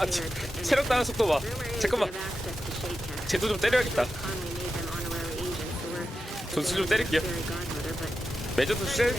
prepared 체-. 체력 따는 속도 봐. 잠깐만. 쟤도 좀 때려야겠다. 돈수 좀 때릴게요. 매저도 쎄.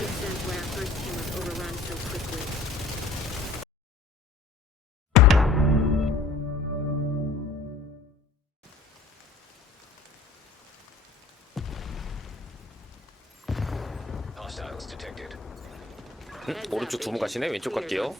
응? 오른쪽 agent. 가시네. 왼쪽 갈게요.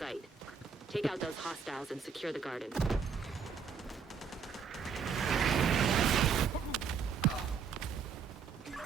on site. Take out those hostiles and secure the garden.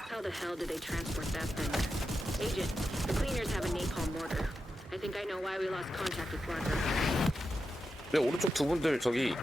How the hell did they transport that thing? Agent, the cleaners have a napalm mortar. I think I know why we lost contact with Barker. 네, 오른쪽 두 분들 저기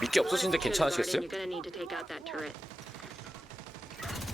미끼 없으신데 Once secure the 괜찮으시겠어요? garden, You're gonna need to take out that turret.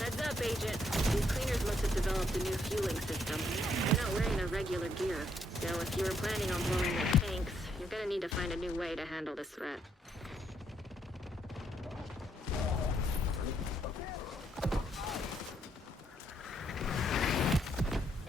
Heads up, Agent. These cleaners must have developed a new fueling system. They're not wearing their regular gear. So if you were planning on blowing their tanks, you're gonna need to find a new way to handle this threat.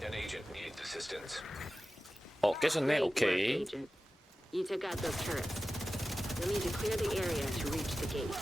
An agent needs assistance. 어 깨셨네. Great work, 오케이. Agent. You took out those turrets. You'll need to clear the area to reach the gate.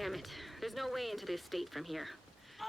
Damn it. There's no way into the estate from here.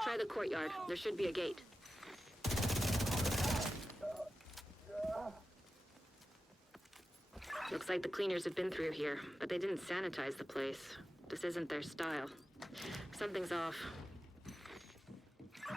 Try the courtyard. There should be a gate. Looks like the cleaners have been through here, but they didn't sanitize the place. This isn't their style. Something's off.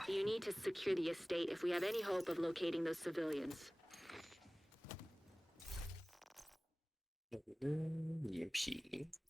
You need to secure the estate if we have any hope of locating those civilians. Mm, 음, EMP.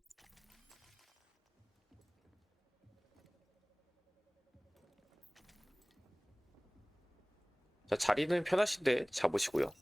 자 자리는 편하신데 잡으시고요.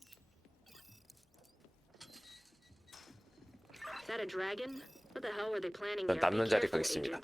남는 자리 가겠습니다.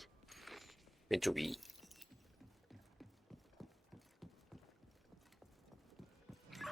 왼쪽 위.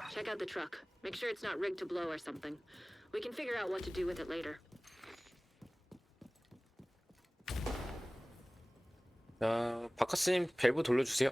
Check out the truck. Make sure it's not rigged to blow or something. We can figure out what to do with it later. 자 바카스님 밸브 돌려주세요.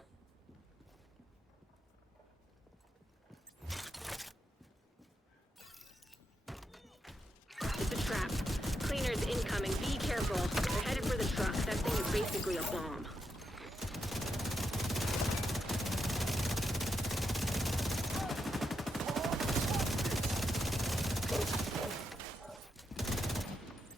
That thing is basically a bomb.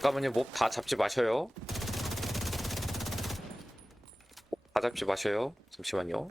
잠깐만요. 몹 다 잡지 마셔요. 몹다 잡지 마셔요. 잠시만요.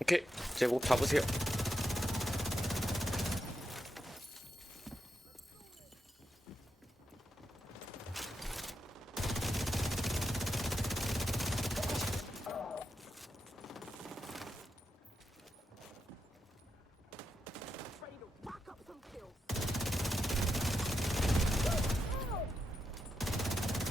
오케이. 이제 몹 잡으세요.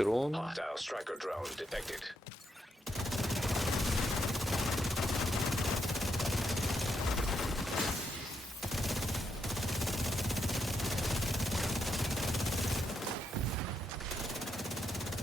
드론 Hostile striker drone detected.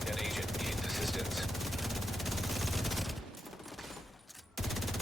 An agent needs assistance.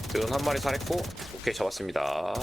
드론 한 마리 살했고 오케이 잡았습니다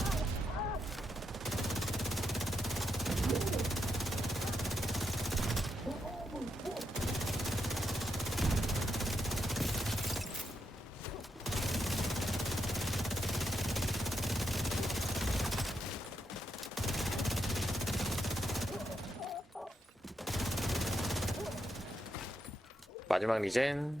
마지막 리젠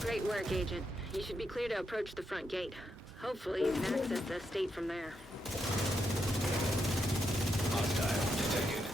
Great work, Agent. You should be clear to approach the front gate. Hopefully, you can access the estate from there. Hostile detected.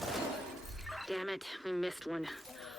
Damn it, we missed one.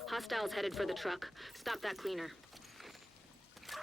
Hostiles headed for the truck. Stop that cleaner.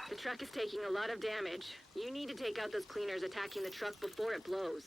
The truck is taking a lot of damage. You need to take out those cleaners attacking the truck before it blows.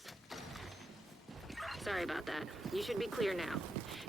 Sorry about that. You should be clear now.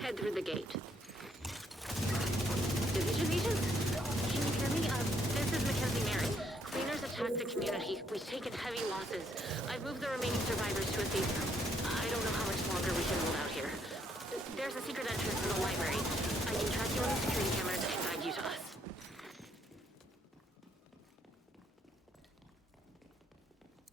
Head through the gate. Division agents? Can you hear me? Uh, this is Mackenzie Merritt. Cleaners attacked the community. We've taken heavy losses. I've moved the remaining survivors to a safe room. I don't know how much longer we can hold out here. There's a secret entrance in the library. I can track you on the security cameras and guide you to us.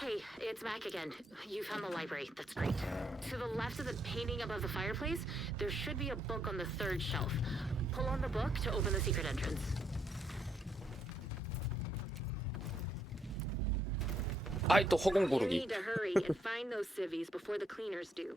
Hey, it's Mac again. You found the library. That's great. To the left of the painting above the fireplace, there should be a book on the third shelf. Pull on the book to open the secret entrance. 아이 또 허공 You 고르기 need to hurry and find those civvies before the cleaners do.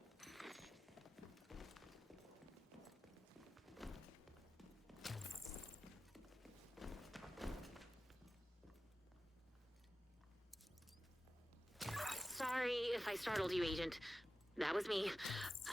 If I startled you, Agent. That was me.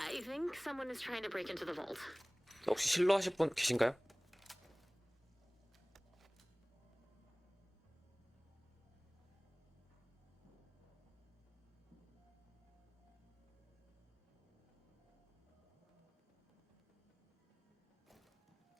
I think someone is trying to break into the vault. 혹시 실로 하실 분 계신가요?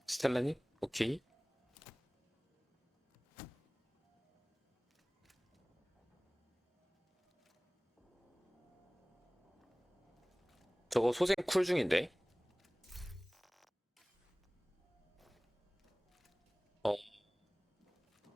스텔라님? 오케이 저거 소생 쿨 중인데? 어.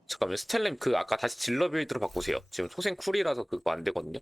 잠깐만요. 스텔렘 그 아까 다시 질러 빌드로 바꾸세요. 지금 소생 쿨이라서 그거 안 되거든요.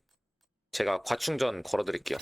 제가 과충전 걸어 드릴게요.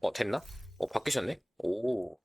어 됐나? 어 바뀌셨네? 오.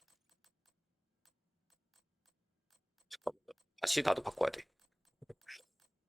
잠깐만요. 다시 나도 바꿔야 돼.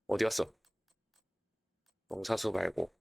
어디 갔어? 명사수 말고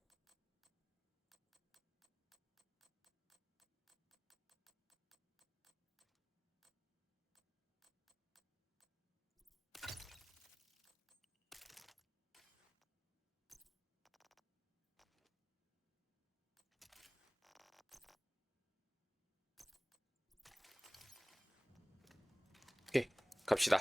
오케이 갑시다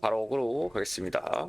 바로 어그로 가겠습니다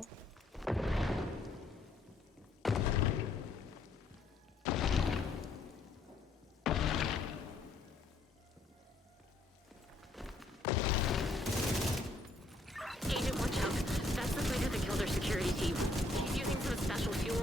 Agent, watch out. That's the cleaner that killed our security team. He's using some special fuel.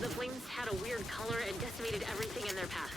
The flames had a weird color and decimated everything in their path.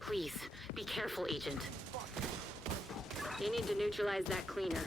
Please, be careful, Agent. You need to neutralize that cleaner.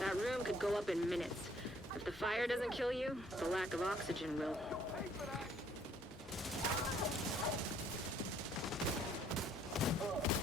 That room could go up in minutes. If the fire doesn't kill you, the lack of oxygen will.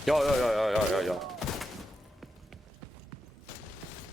야야야야야야야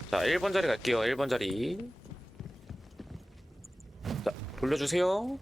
자 1번 자리 갈게요 1번 자리 자 돌려주세요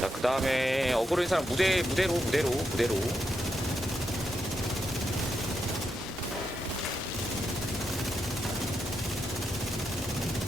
자 그 다음에 어그로인 사람 무대 무대로 무대로 무대로.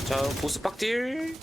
자 보스 빡딜.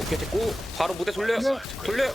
오케이 됐고. 바로 무대 돌려요 돌려요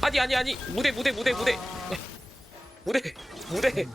아니 아니 아니. 무대 무대 무대 무대. 무대 무대.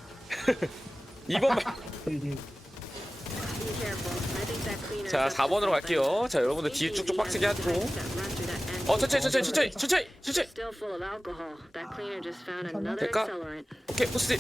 이번만 자 is 4번으로 갈게요 자 여러분들 뒤에 쭉쭉 that end 어 천천히 천천히 천천히 천천히 천천히 될까? 오케이 포스트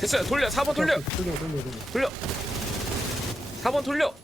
됐어요 돌려 4번 돌려 돌려 돌려 돌려 돌려 4번 돌려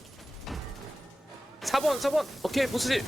4번 4번 오케이 보스님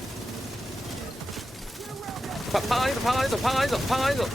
방, 방 안에서 방 안에서 방 안에서 방 안에서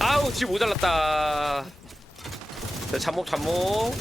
아우 뒤 모자랐다 자, 잠목 잠목.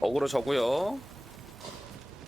어그로 저고요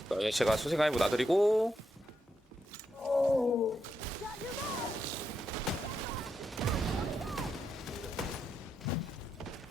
자, 제가 소생하이브 놔드리고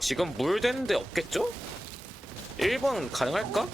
지금 물 되는데 없겠죠? 1번 가능할까?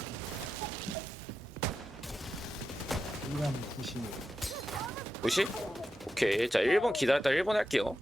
이란 90 무시? 오케이 자 1번 기다렸다 1번 할게요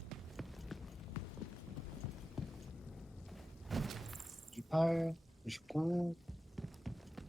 98 99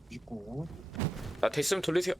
99 자 됐으면 돌리세요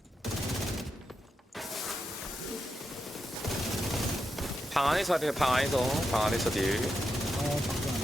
방 안에서 하세요 방 안에서 방 안에서 딜아 잠깐만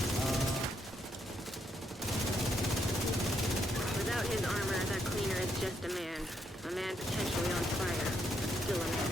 Without his armor, that cleaner is just a man. A man potentially on fire, but still a man.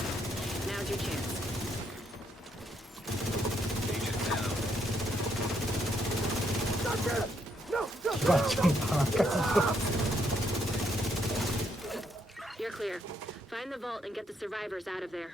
Now's your chance. Agent down. 아 기가 좀 방아까지 the vault and get the survivors out of there.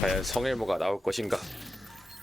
과연 성일모가 나올 것인가?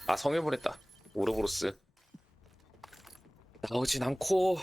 아 성일모랬다. 오르보로스. 나오진 않고.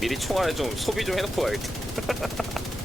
미리 총알에 좀 소비 좀 해놓고 가야겠다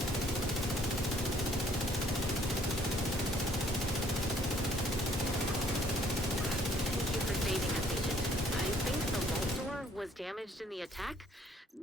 in the attack.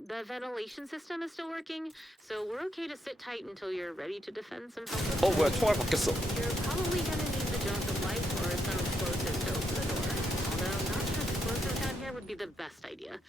The ventilation system is still working, so we're okay to sit tight until you're ready to defend some help. 어 뭐야 총알 바뀌었어 You're probably gonna need the jaws of life or some explosives to open the door. Although not sure explosives down here would be the best idea.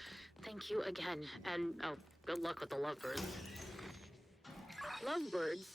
Thank you again, and oh, good luck with the lovebirds. Lovebirds?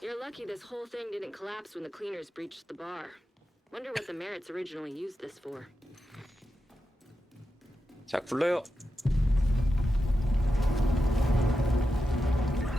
You're lucky this whole thing didn't collapse when the cleaners breached the bar. Wonder what the Merits originally used this for. 자 굴러요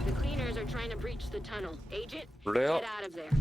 The cleaners are trying to breach the tunnel. Agent, 굴러요 get out of there.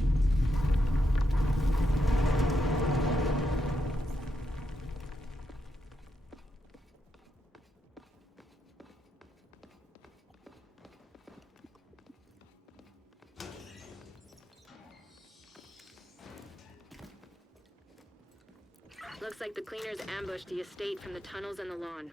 Looks like the cleaners ambushed the estate from the tunnels and the lawn.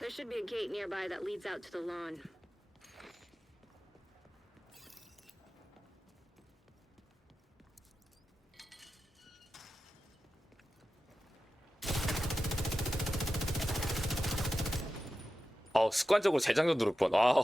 There should be a gate nearby that leads out to the lawn. 어 습관적으로 재장전 누를 뻔. 아,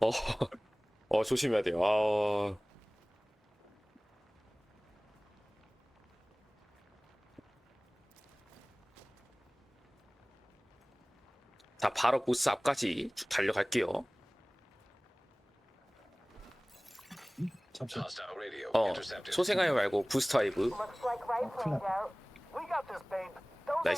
어, 어 조심해야 돼요. 아, 자 바로 보스 앞까지 쭉 달려갈게요. 잠시 Hostile radio 어. 소생하이 말고 부스터 하이브.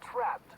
Trapped.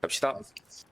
갑시다. 나이스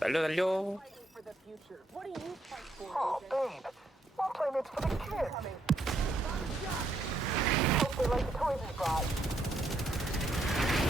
달려 달려. for the future. What do you fight for?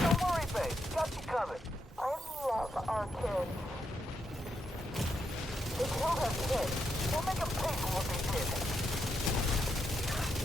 Oh.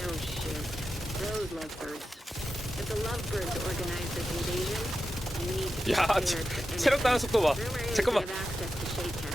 Oh shit. Those lovebirds. If the lovebirds organize this invasion, you need to 야, 체-. 체력 따는 속도 봐. 잠깐만.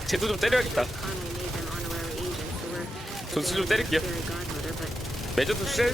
쟤도 좀 때려야겠다. 존수 좀 때릴게요. 매저도 쎄.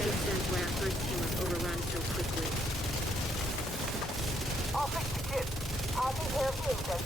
then.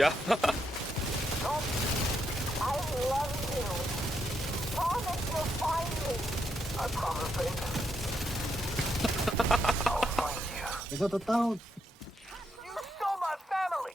야, I love you. Promise you'll find me. I promise, babe. I'll find you. 레저드 다운. You stole my family!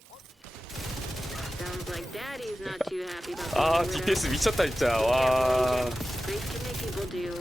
Sounds like Daddy's not too happy about the 아 weirdo. DPS 미쳤다 진짜. 와. Grace can make people do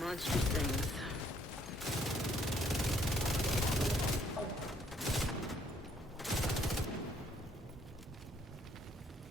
monstrous things.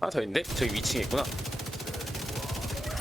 하나 더 있는데? 저기 위층에 있구나.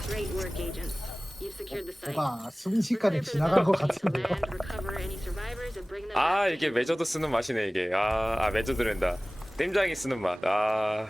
Great work, agents. You've secured the site. 뭐가 순식간에 지나간 것 같은데요. land, recover any survivors, and bring them 아 back. 이게 매저드 쓰는 맛이네 이게. 아, 아 매저드랜다. 땜장이 쓰는 맛. 아.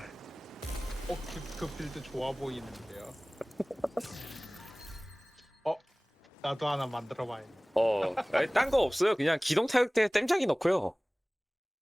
어, 그, 그 빌드 좋아 보이는데요. 어, 나도 하나 만들어봐야. 어, 딴 거 없어요. 그냥 기동 타격대 땜장이 넣고요.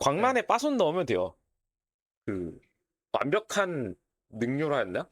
광란에 빠손 넣으면 돼요. 그 완벽한 능료라 했나?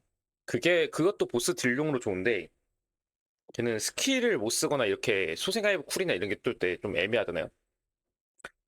그게 그것도 보스 딜용으로 좋은데 걔는 스킬을 못 쓰거나 이렇게 소생하이브 쿨이나 이런 게 뜰 때 좀 애매하잖아요.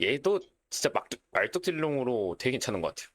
얘도 진짜 막 말뚝 딜용으로 되게 괜찮은 것 같아요.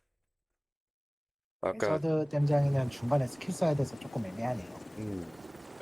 아까 레저드 댐장이는 중간에 스킬 써야 돼서 조금 애매하네요. 음.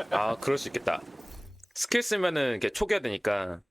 아, 그럴 수 있겠다. 스킬 쓰면은 이렇게 초기화 되니까.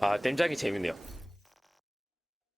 아, 땜장이 재밌네요.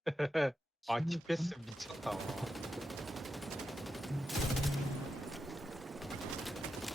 아, GPS 미쳤다.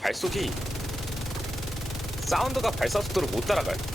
발속이 사운드가 발사 속도를 못 따라가요.